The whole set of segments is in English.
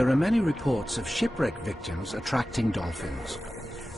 there are many reports of shipwreck victims attracting dolphins.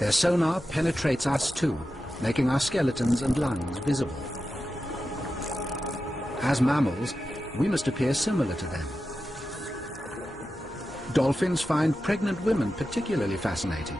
Their sonar penetrates us too, making our skeletons and lungs visible. As mammals, we must appear similar to them. Dolphins find pregnant women particularly fascinating.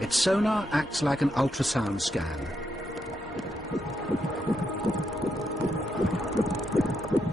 Its sonar acts like an ultrasound scan.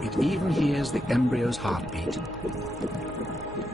It even hears the embryo's heartbeat.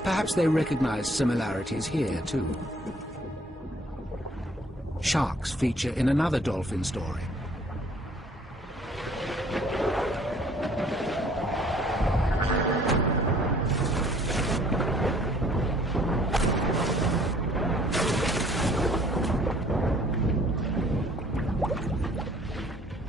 Perhaps they recognize similarities here too. Sharks feature in another dolphin story.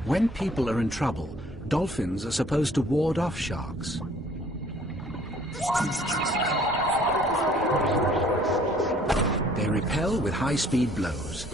When people are in trouble, dolphins are supposed to ward off sharks. They repel with high-speed blows.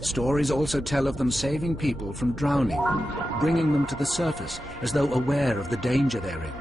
Stories also tell of them saving people from drowning, bringing them to the surface as though aware of the danger they're in.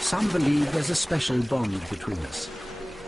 Some believe there's a special bond between us.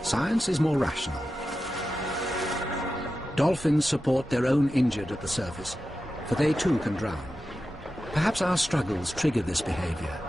Science is more rational. Dolphins support their own injured at the surface, for they too can drown. Perhaps our struggles trigger this behavior.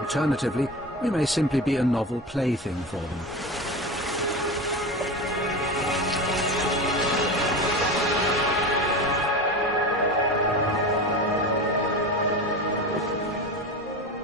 Alternatively, we may simply be a novel plaything for them.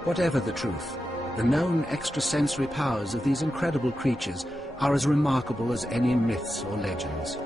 Whatever the truth, the known extrasensory powers of these incredible creatures are as remarkable as any myths or legends.